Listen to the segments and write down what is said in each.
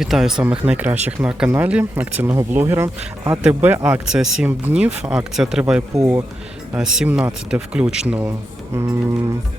Вітаю самих найкращих на каналі акційного блогера. АТБ акція 7 днів. Акція триває по е, 17 включно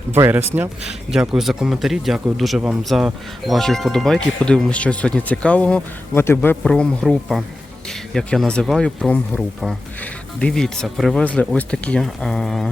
вересня. Дякую за коментарі, дякую дуже вам за ваші вподобайки. Подивимося, що сьогодні цікавого. В АТБ промгрупа. Як я називаю, промгрупа. Дивіться, привезли ось такі. А,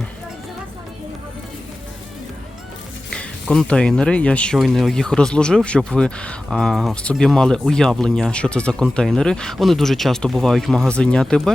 контейнери. Я щойно їх розложив, щоб ви а, собі мали уявлення, що це за контейнери. Вони дуже часто бувають в магазині АТБ.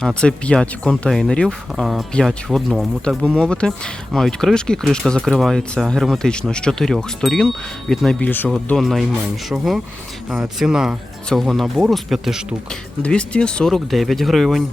А, це 5 контейнерів, а, 5 в одному, так би мовити. Мають кришки. Кришка закривається герметично з чотирьох сторін, від найбільшого до найменшого. А, ціна цього набору з 5 штук 249 гривень.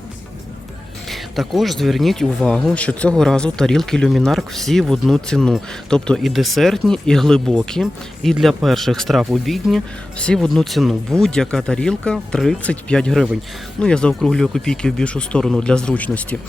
Також зверніть увагу, що цього разу тарілки люмінарк всі в одну ціну. Тобто і десертні, і глибокі, і для перших страв обідні всі в одну ціну. Будь-яка тарілка 35 гривень. Ну я заокруглюю копійки в більшу сторону для зручності.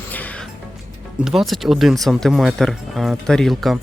21 см тарілка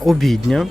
обідня,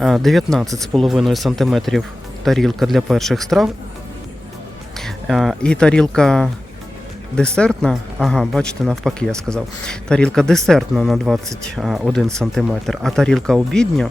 19,5 см тарілка для перших страв. І тарілка десертна, ага, бачите, навпаки, я сказав. Тарілка десертна на 21 см, а тарілка обідня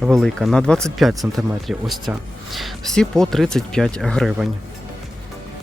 велика на 25 см. Ось ця. Всі по 35 гривень.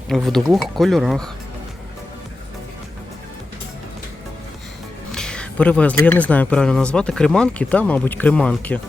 В двох кольорах. Перевезли, я не знаю, як правильно назвати, креманки, та, мабуть, креманки.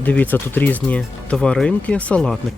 Дивіться, тут різні тваринки, салатник.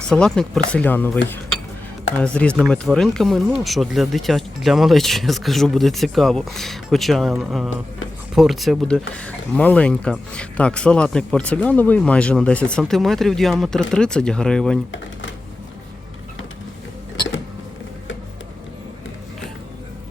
Салатник порцеляновий е, з різними тваринками. Ну що, для дитя, для малечі, я скажу, буде цікаво. Хоча е, порція буде маленька. Так, салатник порцеляновий, майже на 10 см діаметр, 30 гривень.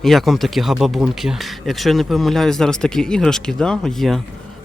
Як вам такі габабунки? Якщо я не помиляюсь, зараз такі іграшки, да, є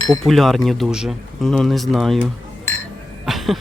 популярні дуже. Ну не знаю.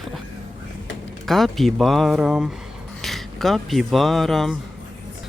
Капібара. Капібара.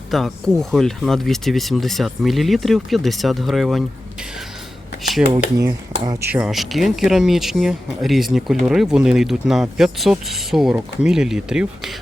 Так, кухоль на 280 мл 50 гривень. Ще одні чашки керамічні, різні кольори, вони йдуть на 540 мл.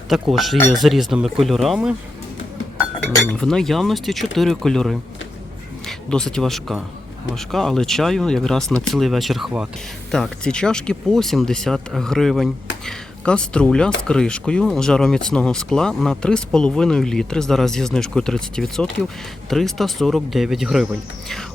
Також є з різними кольорами. В наявності 4 кольори. Досить важка. Важка, але чаю якраз на цілий вечір хватить. Так, ці чашки по 70 гривень. Каструля з кришкою жароміцного скла на 3,5 літри. Зараз зі знижкою 30% 349 гривень.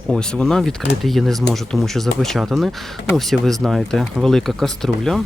Ось вона відкрити її не зможу, тому що запечатане. Ну, всі ви знаєте, велика каструля.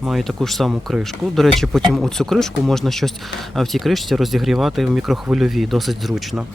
Має таку ж саму кришку. До речі, потім оцю кришку можна щось в цій кришці розігрівати в мікрохвильовій, досить зручно.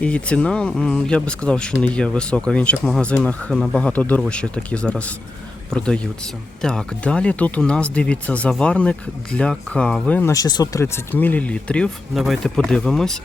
І ціна, я би сказав, що не є висока. В інших магазинах набагато дорожче такі зараз продаються. Так, далі тут у нас дивіться заварник для кави на 630 мл. Давайте подивимось.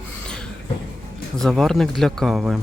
Заварник для кави.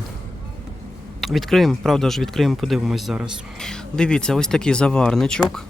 Відкриємо, правда ж, відкриємо, подивимось зараз. Дивіться, ось такий заварничок.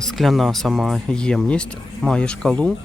Скляна сама ємність, має шкалу.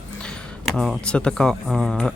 Це така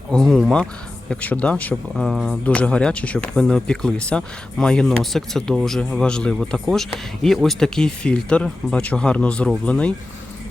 гума, якщо да, щоб а, дуже гаряче, щоб ви не опіклися. Має носик, це дуже важливо також. І ось такий фільтр, бачу, гарно зроблений.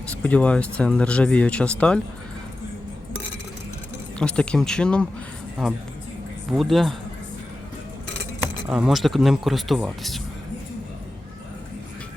Сподіваюсь, це нержавіюча сталь. Ось таким чином буде. Можете ним користуватись.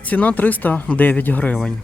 Ціна 309 гривень.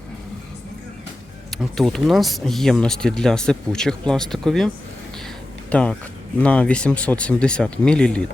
Тут у нас ємності для сипучих пластикові. Так, на 870 мл.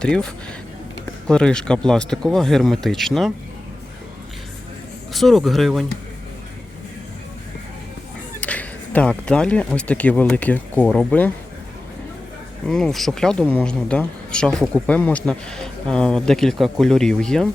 Кришка пластикова, герметична. 40 гривень. Так, далі ось такі великі короби. Ну, в шухляду можна, да? в шафу купе можна. Декілька кольорів є.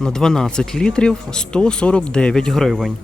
На 12 літрів 149 гривень.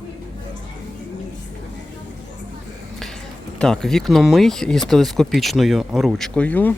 Так, вікномий із телескопічною ручкою.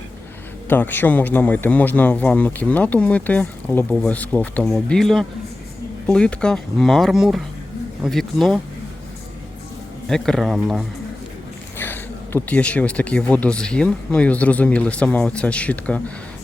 Так, що можна мити? Можна ванну кімнату мити, лобове скло автомобіля, плитка, мармур, вікно, екранна. Тут є ще ось такий водозгін. Ну і зрозуміли, сама оця щітка,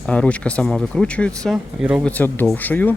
ручка сама викручується і робиться довшою.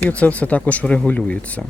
І це все також регулюється.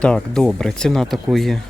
Так, добре, ціна такої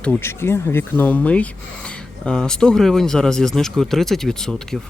штучки, вікно мий. 100 гривень зараз зі знижкою 30%.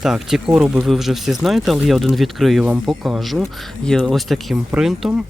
Так, ті короби ви вже всі знаєте, але я один відкрию вам покажу. Є ось таким принтом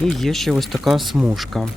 і є ще ось така смужка.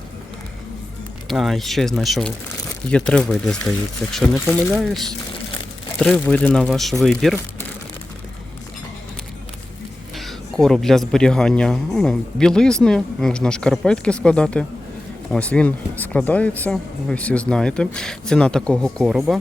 А, ще знайшов. Є три види, здається, якщо не помиляюсь. Три види на ваш вибір. Короб для зберігання ну, білизни, можна шкарпетки складати. Ось він складається, ви всі знаєте. Ціна такого короба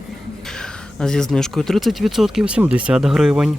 зі знижкою 30% 70 гривень.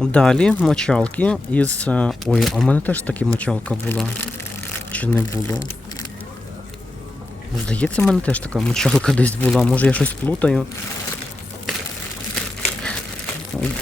Далі мочалки із. е, Ой, а в мене теж таки мочалка була. Чи не було? Здається, в мене теж така мочалка десь була, може я щось плутаю.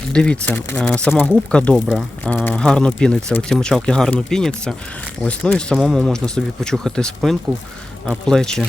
Дивіться, е, сама губка добра, е, гарно піниться, оці мочалки гарно піняться. Ось, ну і самому можна собі почухати спинку, е, плечі,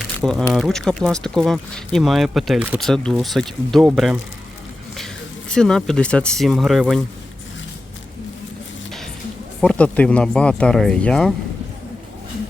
ручка пластикова і має петельку. Це досить добре. Ціна 57 гривень. Портативна батарея.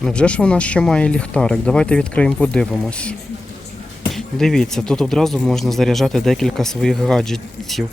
Невже ж вона ще має ліхтарик? Давайте відкриємо, подивимось. Дивіться, тут одразу можна заряджати декілька своїх гаджетів.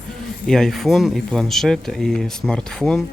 І iPhone, і планшет, і смартфон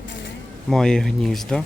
має гнізда.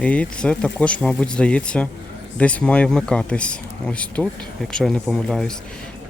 І це також, мабуть, здається, десь має вмикатись. Ось тут, якщо я не помиляюсь.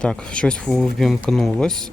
Так, щось увімкнулось.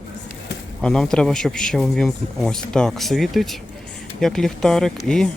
А нам треба, щоб ще увімкнулося. Ось так світить, як ліхтарик, і.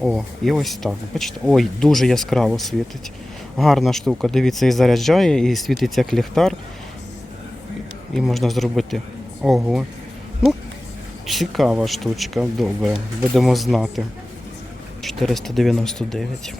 О, і ось так. Бачите? Ой, дуже яскраво світить. Гарна штука. Дивіться, і заряджає, і світить як ліхтар. І можна зробити. Ого. Ну, цікава штучка, добре. Будемо знати. 499.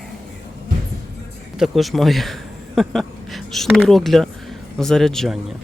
Також має шнурок для заряджання.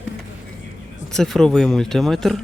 Цифровий мультиметр.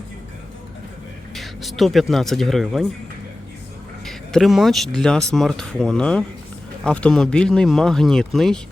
115 гривень. Тримач для смартфона. Автомобільний, магнітний.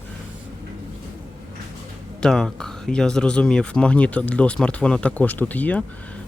Так, я зрозумів, магніт до смартфона також тут є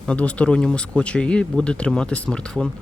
на двосторонньому скотчі і буде тримати смартфон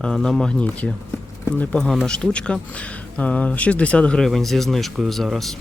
на магніті. Непогана штучка. 60 гривень зі знижкою зараз.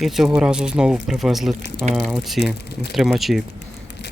І цього разу знову привезли оці тримачі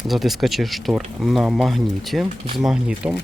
затискачі штор на магніті з магнітом.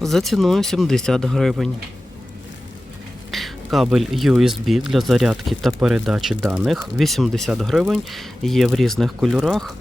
За ціною 70 гривень. Кабель USB для зарядки та передачі даних 80 гривень. Є в різних кольорах.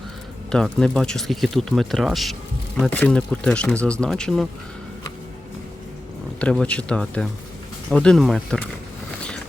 Так, не бачу скільки тут метраж. На ціннику теж не зазначено. Треба читати. Один метр.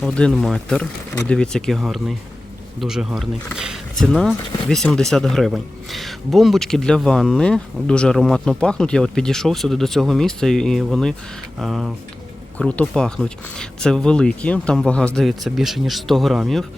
Один метр. Ой, Дивіться, який гарний. Дуже гарний. Ціна 80 гривень. Бомбочки для ванни дуже ароматно пахнуть. Я от підійшов сюди до цього місця і вони круто пахнуть. Це великі, там вага здається більше ніж 100 грамів.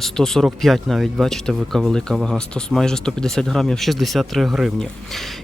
145 навіть, бачите, вика велика вага, 100, майже 150 грамів, 63 гривні.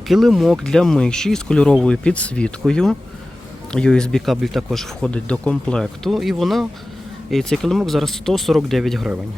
Килимок для миші з кольоровою підсвіткою. USB кабель також входить до комплекту. І вона, і цей килимок зараз 149 гривень.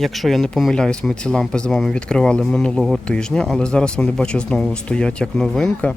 Якщо я не помиляюсь, ми ці лампи з вами відкривали минулого тижня, але зараз вони бачу знову стоять як новинка.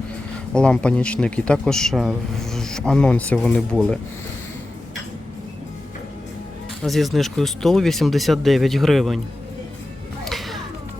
Лампа нічник. І також е, в анонсі вони були. Зі знижкою 189 гривень.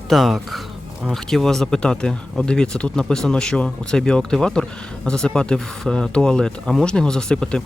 Так, хотів вас запитати, от дивіться, тут написано, що цей біоактиватор засипати в е, туалет, а можна його засипати е,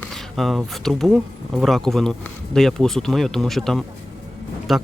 в трубу, в раковину, де я посуд мию, тому що там так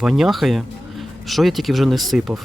воняхає, що я тільки вже не сипав,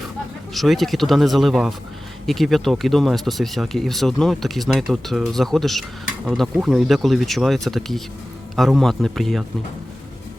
що я тільки туди не заливав. І кип'яток, і доместоси всякі, і все одно такий, знаєте, от е, заходиш е, на кухню і деколи відчувається такий аромат неприятний.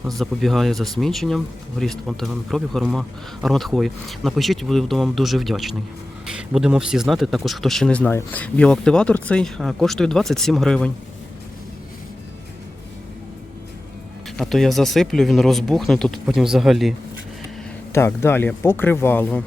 Запобігає засміченням, ріст мікробів, арома, аромат хвої. Напишіть, буду вам дуже вдячний. Будемо всі знати, також хто ще не знає. Біоактиватор цей е, коштує 27 гривень. А то я засиплю, він розбухне тут потім взагалі. Так, далі покривало.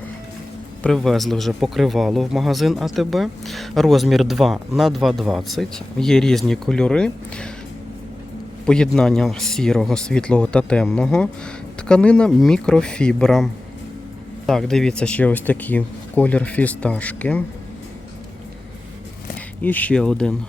Привезли вже покривало в магазин АТБ. Розмір 2 на 2,20. Є різні кольори. Поєднання сірого, світлого та темного. Тканина мікрофібра. Так, дивіться, ще ось такий колір фісташки. І ще один.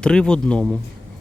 Три в одному.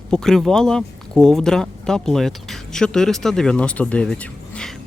Покривала, ковдра та плед. 499.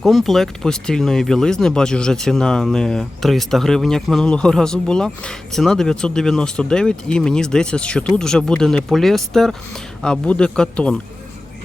Комплект постільної білизни, бачу, вже ціна не 300 гривень, як минулого разу була. Ціна 999, і мені здається, що тут вже буде не поліестер, а буде катон.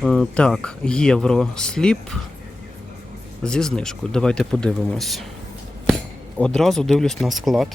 Е, Так, євро сліп зі знижкою. Давайте подивимось. Одразу дивлюсь на склад.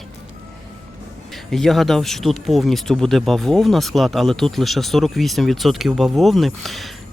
Я гадав, що тут повністю буде бавовна склад, але тут лише 48% бавовни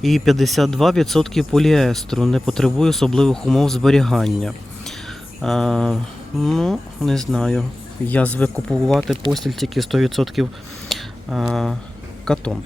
і 52% поліестру. Не потребує особливих умов зберігання. А, ну, не знаю. Я звик купувати постіль тільки 100% а, катон.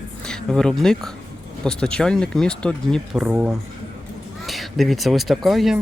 Виробник, постачальник, місто Дніпро. Дивіться, ось така є.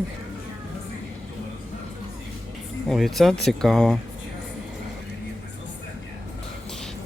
Ой, ця цікава.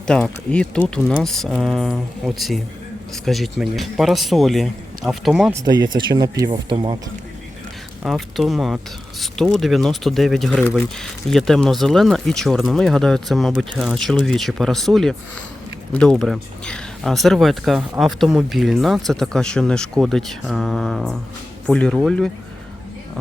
Так, і тут у нас е, оці, скажіть мені, парасолі. Автомат, здається, чи напівавтомат? Автомат 199 гривень. Є темно-зелена і чорна. Ну, я гадаю, це, мабуть, е, чоловічі парасолі. Добре. А серветка автомобільна. Це така, що не шкодить а, поліролю. А,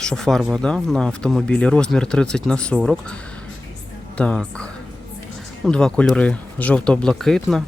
Що фарба да, на автомобілі. Розмір 30 на 40. Так. Два кольори жовто-блакитна.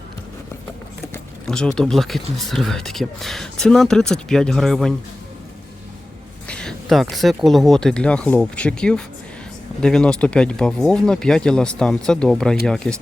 Жовто-блакитні серветки. Ціна 35 гривень. Так, це колготи для хлопчиків. 95 бавовна, 5 еластан. Це добра якість.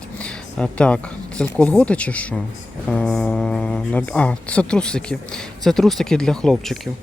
Так, це колготи чи що? А, це трусики. Це трусики для хлопчиків.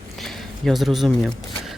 Я зрозумів.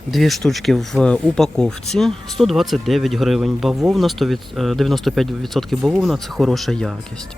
Дві штучки в упаковці 129 гривень. Бавовна 100 від- е, 95% бавовна це хороша якість.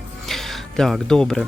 Так, добре.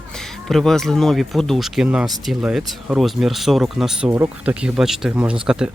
Привезли нові подушки на стілець, розмір 40 на 40. В таких, бачите, можна сказати,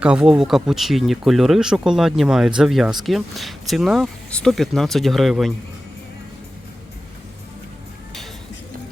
кавово-капучинні кольори шоколадні мають зав'язки. Ціна 115 гривень.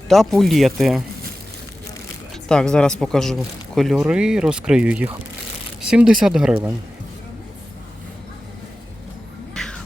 Та пулети. Так, зараз покажу кольори, розкрию їх. 70 гривень.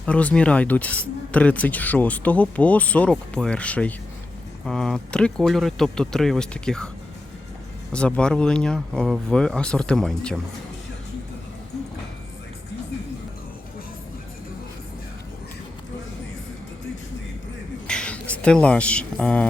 Розміра йдуть з 36 по 41. Три кольори, тобто три ось таких забарвлення в асортименті. Стелаж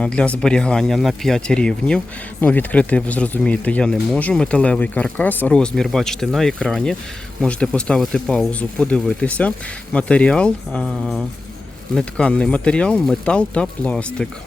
для зберігання на 5 рівнів. Ну, відкрити, зрозумієте, я не можу. Металевий каркас, розмір бачите на екрані. Можете поставити паузу, подивитися. Матеріал, а, нетканний матеріал, метал та пластик.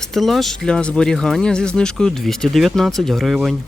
Стелаж для зберігання зі знижкою 219 гривень.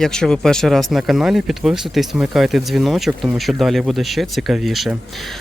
Якщо ви перший раз на каналі, підписуйтесь, вмикайте дзвіночок, тому що далі буде ще цікавіше.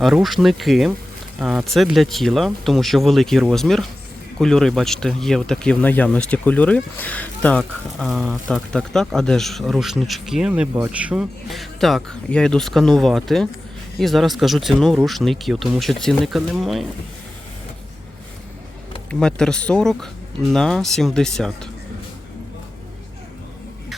Рушники це для тіла, тому що великий розмір. Кольори, бачите, є такі в наявності кольори. Так, а, так, так, так. А де ж рушнички? Не бачу. Так, я йду сканувати. І зараз скажу ціну рушників, тому що цінника немає. Метр сорок на 70.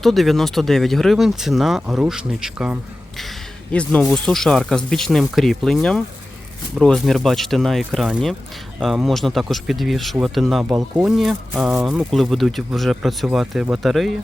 199 гривень ціна рушничка. І знову сушарка з бічним кріпленням. Розмір бачите на екрані. Можна також підвішувати на балконі. Ну, коли будуть вже працювати батареї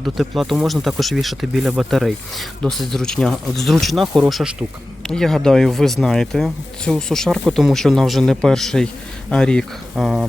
до тепла, то можна також вішати біля батарей. Досить зручня, зручна, хороша штука. Я гадаю, ви знаєте цю сушарку, тому що вона вже не перший рік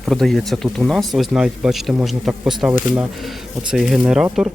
продається тут у нас. Ось навіть бачите, можна так поставити на оцей генератор.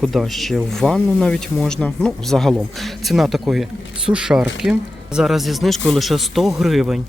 Куди ще? В ванну навіть можна. Ну, загалом. Ціна такої сушарки. Зараз зі знижкою лише 100 гривень.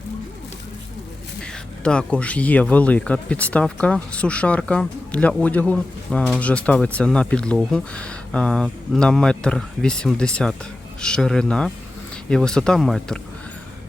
Також є велика підставка сушарка для одягу. Вже ставиться на підлогу на метр 80 ширина і висота метр.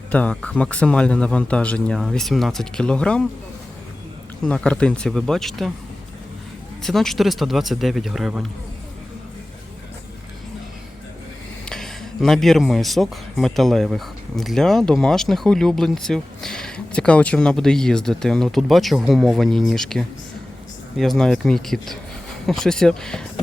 Так, максимальне навантаження 18 кг. На картинці ви бачите. Ціна 429 гривень. Набір мисок металевих для домашніх улюбленців. Цікаво, чи вона буде їздити. Ну тут бачу гумовані ніжки. Я знаю, як мій кіт. Щось я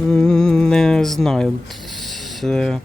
не знаю. Це...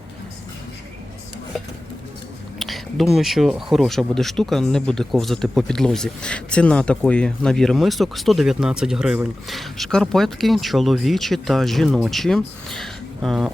Думаю, що хороша буде штука, не буде ковзати по підлозі. Ціна такої набір мисок 119 гривень. Шкарпетки чоловічі та жіночі.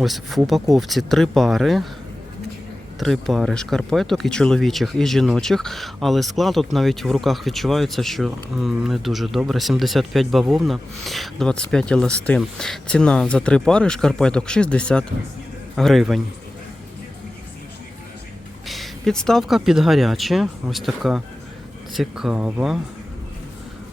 Ось в упаковці три пари. Три пари шкарпеток і чоловічих, і жіночих. Але склад тут навіть в руках відчувається, що не дуже добре. 75 бавовна, 25 еластин. Ціна за три пари шкарпеток 60 гривень. Підставка під гаряче. Ось така цікава.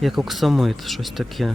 Як оксамит, щось таке.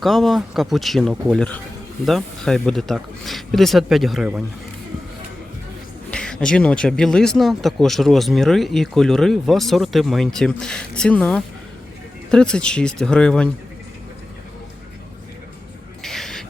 Кава, капучино колір. Да? Хай буде так. 55 гривень. Жіноча білизна, також розміри і кольори в асортименті. Ціна 36 гривень.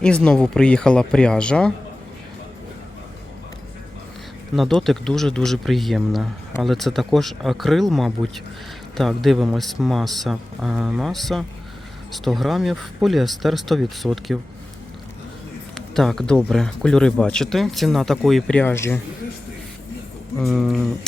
І знову приїхала пряжа. На дотик дуже-дуже приємна. Але це також акрил, мабуть. Так, дивимось, маса. А, маса 100 грамів, поліестер 100%. Так, добре, кольори бачите. Ціна такої пряжі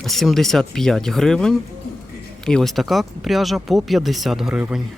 75 гривень. І ось така пряжа по 50 гривень.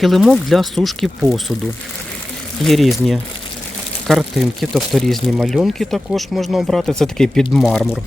Килимок для сушки посуду. Є різні картинки, тобто різні малюнки також можна обрати. Це такий під мармур.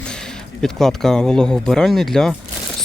Підкладка вологовбиральний для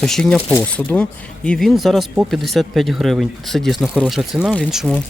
сушіння посуду. І він зараз по 55 гривень. Це дійсно хороша ціна. В іншому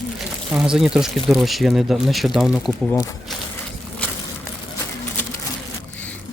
магазині трошки дорожче, я нещодавно купував.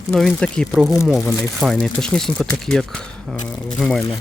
Ну він такий прогумований, файний, точнісінько такий, як е, в мене.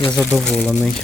Я задоволений.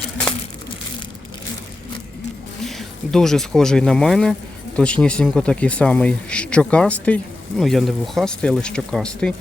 Дуже схожий на мене. Точнісінько такий самий щокастий. Ну, я не вухастий, але щокастий.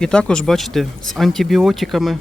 І також, бачите, з антибіотиками.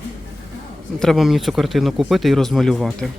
Треба мені цю картину купити і розмалювати.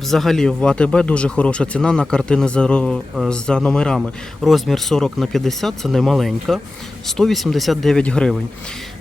Взагалі в АТБ дуже хороша ціна на картини за, е, за номерами. Розмір 40 на 50 це не маленька, 189 гривень.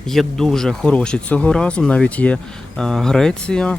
Є дуже хороші цього разу. Навіть є е, Греція,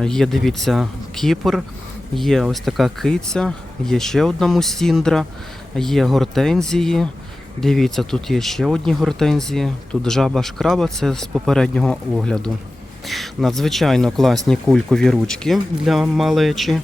е, є, дивіться, Кіпр, є ось така киця, є ще одна мусіндра, є гортензії. Дивіться, тут є ще одні гортензії. Тут жаба шкраба, це з попереднього огляду. Надзвичайно класні кулькові ручки для малечі.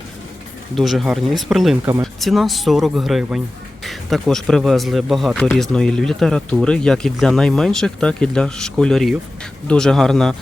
Дуже гарні. І з перлинками. Ціна 40 гривень. Також привезли багато різної літератури, як і для найменших, так і для школярів. Дуже гарна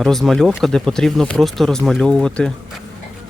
розмальовка, де потрібно просто розмальовувати.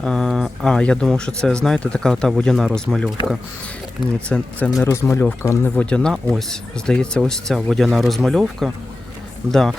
А, я думав, що це, знаєте, така та водяна розмальовка. Ні, це, це не розмальовка, не водяна. Ось. Здається, ось ця водяна розмальовка. Да.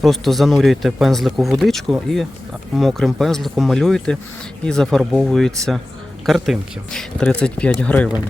Просто занурюєте пензлик у водичку і мокрим пензликом малюєте і зафарбовуються картинки. 35 гривень.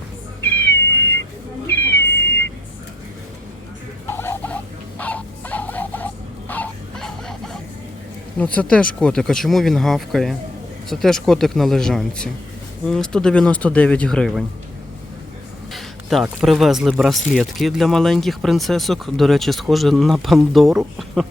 Ну це теж котик, а чому він гавкає? Це теж котик на лежанці. 199 гривень. Так, привезли браслетки для маленьких принцесок. До речі, схоже на Пандору.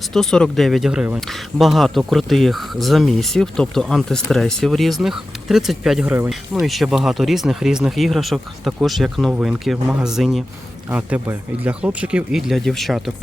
149 гривень. Багато крутих замісів, тобто антистресів різних. 35 гривень. Ну і ще багато різних різних іграшок, також як новинки в магазині АТБ. І для хлопчиків, і для дівчаток.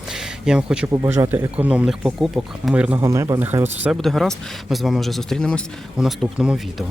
Я вам хочу побажати економних покупок, мирного неба. Нехай у вас все буде гаразд. Ми з вами вже зустрінемось у наступному відео.